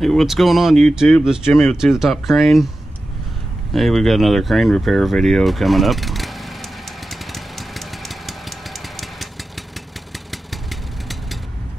Hey, what's going on YouTube? This is Jimmy with To The Top Crane. Hey, we've got another crane repair video coming up.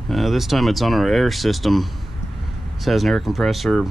Uh, this time it's on our air system. This has an air compressor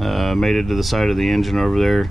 uh, mated to the side of the engine over there.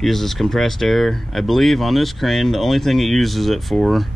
Uses compressed air. I believe on this crane, the only thing it uses it for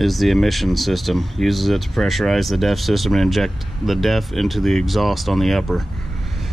is the emission system. Uses it to pressurize the DEF system and inject the DEF into the exhaust on the upper.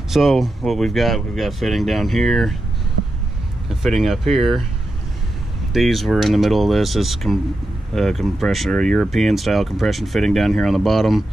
So what we've got, we've got fitting down here, a fitting up here. These were in the middle of this. This com uh, compression or European style compression fitting down here on the bottom.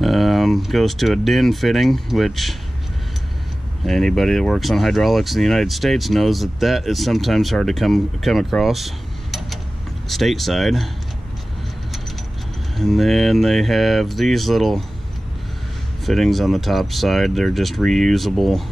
Um, goes to a DIN fitting, which anybody that works on hydraulics in the United States knows that that is sometimes hard to come come across stateside and then they have these little fittings on the top side they're just reusable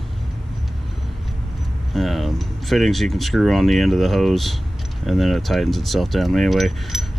um, fittings you can screw on the end of the hose and then it tightens itself down. Anyway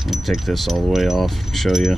I'll take this all the way off and show you.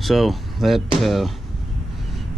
So that uh,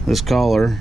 this collar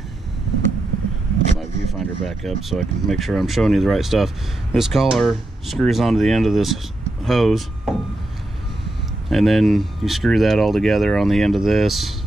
my viewfinder back up so I can make sure I'm showing you the right stuff. This collar screws onto the end of this hose and then you screw that all together on the end of this.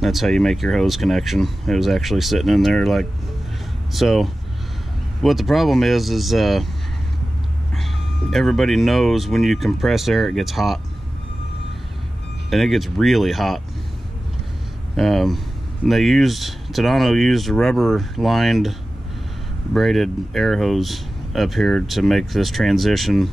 That's how you make your hose connection. It was actually sitting in there like so what the problem is is uh, everybody knows when you compress air it gets hot. And it gets really hot. Um, they used Tadano used a rubber lined braided air hose up here to make this transition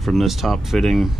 from this top fitting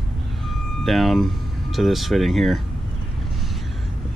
down to this fitting here.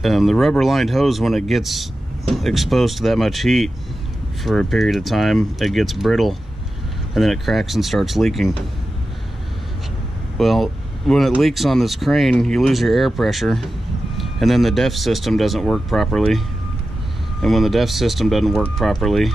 Um, the rubber lined hose, when it gets exposed to that much heat for a period of time, it gets brittle and then it cracks and starts leaking. Well, when it leaks on this crane, you lose your air pressure and then the DEF system doesn't work properly. And when the DEF system doesn't work properly,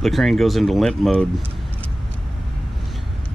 the crane goes into limp mode.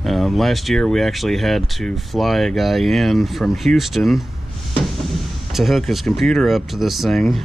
Um, last year we actually had to fly a guy in from Houston to hook his computer up to this thing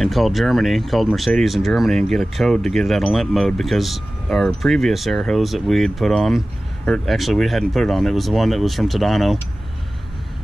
and call Germany, called Mercedes in Germany and get a code to get it out of limp mode because our previous air hose that we had put on, or actually we hadn't put it on, it was the one that was from Tadano,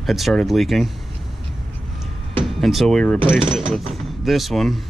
had started leaking. And so we replaced it with this one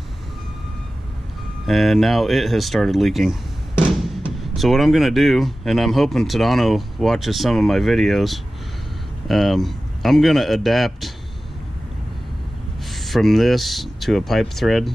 and now it has started leaking. So what I'm gonna do, and I'm hoping Tadano watches some of my videos, um, I'm gonna adapt from this to a pipe thread,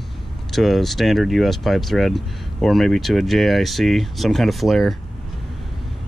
to a standard US pipe thread, or maybe to a JIC, some kind of flare.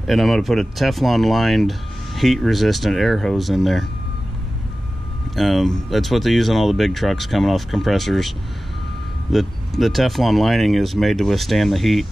And I'm gonna put a Teflon lined heat resistant air hose in there. Um, that's what they use on all the big trucks coming off compressors. The the Teflon lining is made to withstand the heat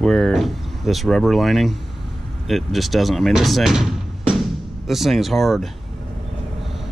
where this rubber lining it just doesn't I mean this thing this thing is hard.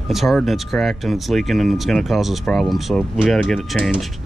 It's hard and it's cracked and it's leaking and it's going to cause us problems so we got to get it changed.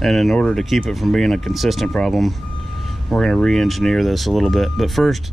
And in order to keep it from being a consistent problem we're going to re-engineer this a little bit. But first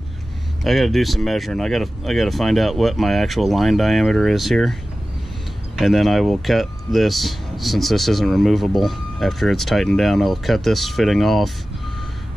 I got to do some measuring. I got to I got to find out what my actual line diameter is here. And then I will cut this since this isn't removable after it's tightened down I'll cut this fitting off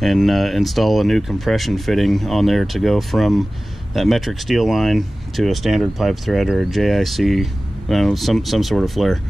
and uh, install a new compression fitting on there to go from that metric steel line to a standard pipe thread or a JIC know, some some sort of flare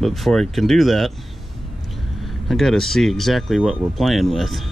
but before I can do that I got to see exactly what we're playing with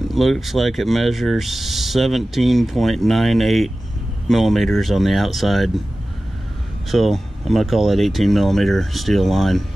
It looks like it measures 17.98 millimeters on the outside. So I'm gonna call that 18 millimeter steel line.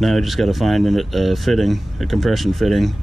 Now I just got to find a, fitting, a compression fitting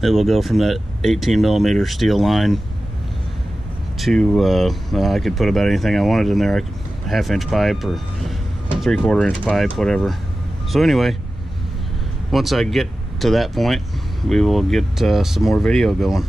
that will go from that 18 millimeter steel line to, uh, I could put about anything I wanted in there. I could half inch pipe or three quarter inch pipe, whatever. So anyway, once I get to that point, we will get uh, some more video going.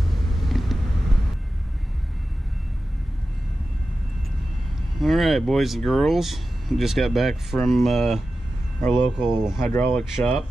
All right, boys and girls, just got back from uh, our local hydraulic shop.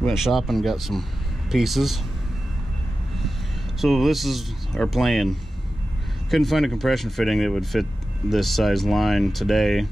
Went shopping, got some pieces. So this is our plan. couldn't find a compression fitting that would fit this size line today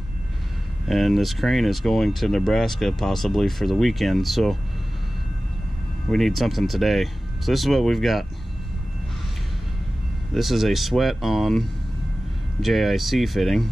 and this crane is going to Nebraska possibly for the weekend so we need something today so this is what we've got this is a sweat on JIC fitting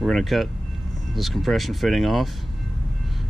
we're going to cut this compression fitting off.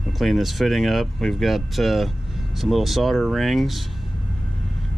We'll clean this fitting up. We've got uh, some little solder rings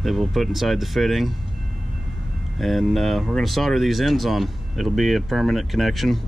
that we'll put inside the fitting. And uh, we're going to solder these ends on. It'll be a permanent connection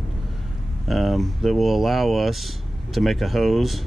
um, that will allow us to make a hose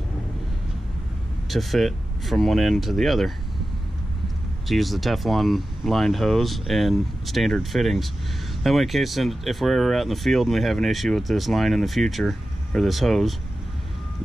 to fit from one end to the other. To use the Teflon lined hose and standard fittings that way in case if we're ever out in the field and we have an issue with this line in the future or this hose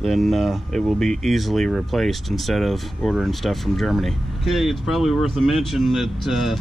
then uh, it will be easily replaced instead of ordering stuff from Germany. Okay, it's probably worth a mention that uh,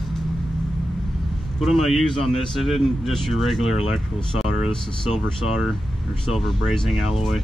what I'm going to use on this, it isn't just your regular electrical solder. This is silver solder or silver brazing alloy.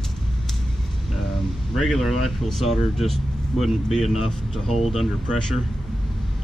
Um, regular electrical solder just wouldn't be enough to hold under pressure.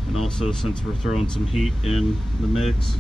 And also since we're throwing some heat in the mix,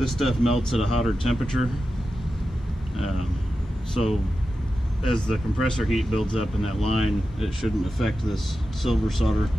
this stuff melts at a hotter temperature. Um, so as the compressor heat builds up in that line, it shouldn't affect this silver solder.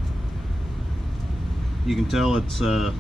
You can tell it's a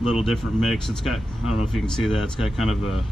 little different mix. It's got, I don't know if you can see that, it's got kind of a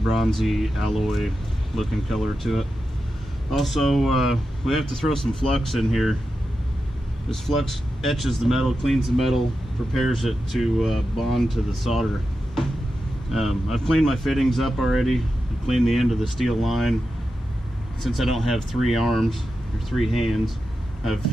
bronzy alloy looking color to it. Also, uh, we have to throw some flux in here. This flux etches the metal, cleans the metal, prepares it to uh, bond to the solder. Um, I've cleaned my fittings up already. I cleaned the end of the steel line since I don't have three arms or three hands, I've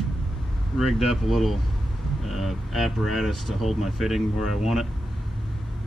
rigged up a little uh, apparatus to hold my fitting where I want it.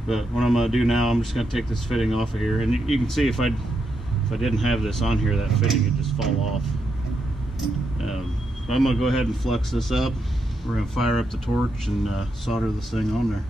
But what I'm going to do now, I'm just going to take this fitting off of here. And you, can see if I if I didn't have this on here, that fitting would just fall off. Um, I'm going to go ahead and flux this up. We're going to fire up the torch and uh, solder this thing on there.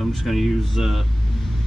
I'm just going to use uh,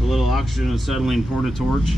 a little oxygen acetylene porta-torch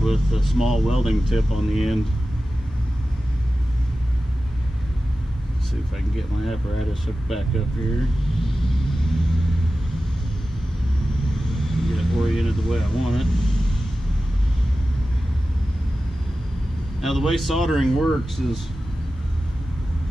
with a small welding tip on the end. Let's see if I can get my apparatus hooked back up here. Get it oriented the way I want it. Now the way soldering works is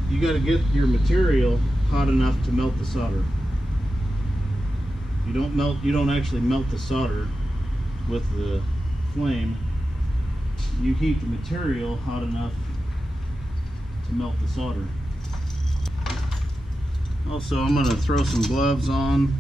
you got to get your material hot enough to melt the solder. You don't melt you don't actually melt the solder with the flame you heat the material hot enough to melt the solder. Also, I'm going to throw some gloves on.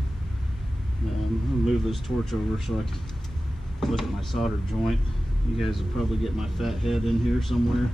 Um, I'm to move this torch over so I can look at my solder joint. You guys will probably get my fat head in here somewhere.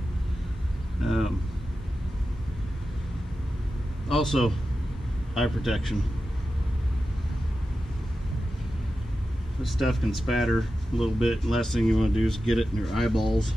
Um, also, eye protection. This stuff can spatter a little bit. Last thing you want to do is get it in your eyeballs.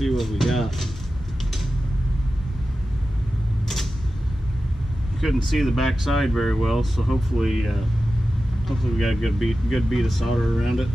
See what we got. Couldn't see the back side very well, so hopefully uh, hopefully we got a good beat good bead of solder around it.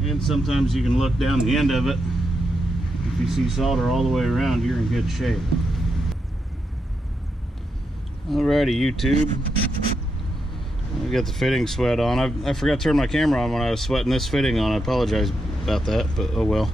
And sometimes you can look down the end of it if you see solder all the way around, you're in good shape. Alrighty, YouTube. I got the fitting sweat on. I, I forgot to turn my camera on when I was sweating this fitting on. I apologize about that, but oh well.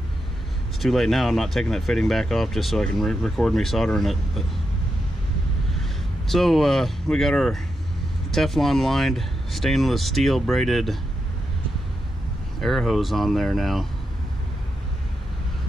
it's too late now. I'm not taking that fitting back off just so I can re record me soldering it. But. So uh, we got our Teflon lined stainless steel braided air hose on there now.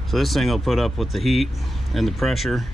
So this thing will put up with the heat and the pressure.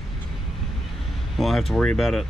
Won't have to worry about it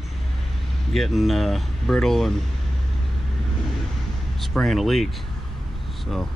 getting uh, brittle and spraying a leak. So,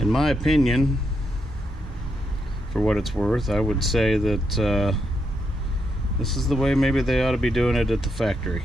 in my opinion, for what it's worth, I would say that uh, this is the way maybe they ought to be doing it at the factory.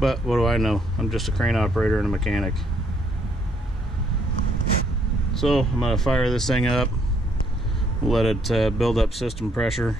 But what do I know? I'm just a crane operator and a mechanic. So I'm gonna fire this thing up, let it uh, build up system pressure,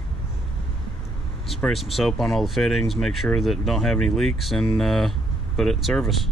spray some soap on all the fittings, make sure that don't have any leaks, and uh, put it in service.